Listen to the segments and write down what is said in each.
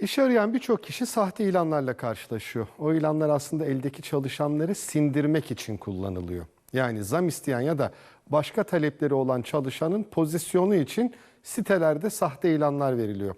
İş arayan birçok kişi sahte ilanlarla karşılaşıyor. O ilanlar aslında eldeki çalışanları sindirmek için kullanılıyor. Yani zam isteyen ya da başka talepleri olan çalışanın pozisyonu için sitelerde sahte ilanlar veriliyor.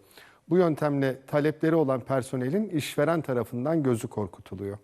Bu yöntemle talepleri olan personelin işveren tarafından gözü korkutuluyor.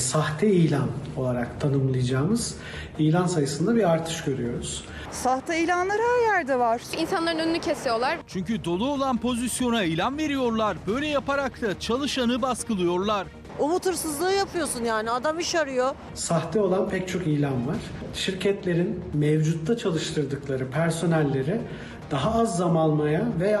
Sahte ilan olarak tanımlayacağımız ilan sayısında bir artış görüyoruz. Sahte ilanlar her yerde var. İnsanların önünü kesiyorlar. Çünkü dolu olan pozisyona ilan veriyorlar. Böyle yaparak da çalışanı baskılıyorlar. Umut hırsızlığı yapıyorsun yani. Adam iş arıyor. Sahte olan pek çok ilan var. Şirketlerin mevcutta çalıştırdıkları personelleri daha az zam almaya veya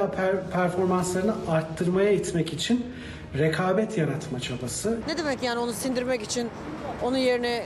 per- performanslarını arttırmaya itmek için rekabet yaratma çabası. Ne demek yani onu sindirmek için onun yerine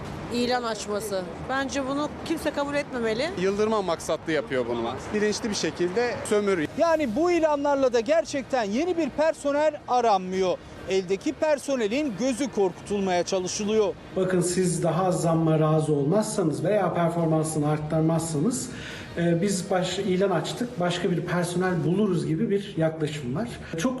ilan açması? Bence bunu kimse kabul etmemeli. Yıldırma maksatlı yapıyor bunu. Bilinçli bir şekilde sömürü. Yani bu ilanlarla da gerçekten yeni bir personel aranmıyor. Eldeki personelin gözü korkutulmaya çalışılıyor. Bakın siz daha az zamma razı olmazsanız veya performansını arttırmazsanız e, biz baş, ilan açtık başka bir personel buluruz gibi bir yaklaşım var. Çok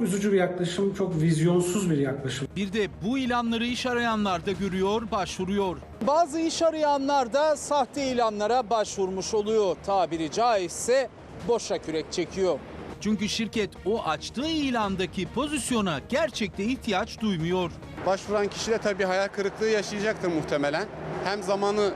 üzücü bir yaklaşım, çok vizyonsuz bir yaklaşım. Bir de bu ilanları iş arayanlar da görüyor, başvuruyor. Bazı iş arayanlar da sahte ilanlara başvurmuş oluyor. Tabiri caizse boşa kürek çekiyor. Çünkü şirket o açtığı ilandaki pozisyona gerçekte ihtiyaç duymuyor. Başvuran kişi de tabii hayal kırıklığı yaşayacaktır muhtemelen. Hem zamanı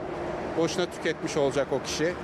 boşuna tüketmiş olacak o kişi.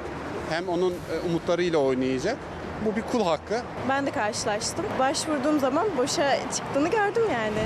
Hem onun e, umutlarıyla oynayacak. Bu bir kul hakkı. Ben de karşılaştım. Başvurduğum zaman boşa çıktığını gördüm yani.